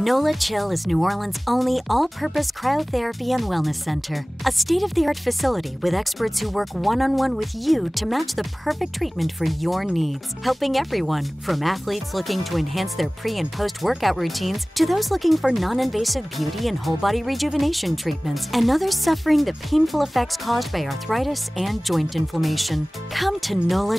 NOLA Chill is New Orleans' only all purpose cryotherapy and wellness center, a state of the art facility with experts who work one on one with you to match the perfect treatment for your needs, helping everyone from athletes looking to enhance their pre and post workout routines to those looking for non invasive beauty and whole body rejuvenation treatments, and others suffering the painful effects caused by arthritis and joint inflammation. Come to NOLA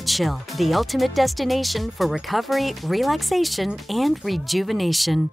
Chill, the ultimate destination for recovery, relaxation, and rejuvenation.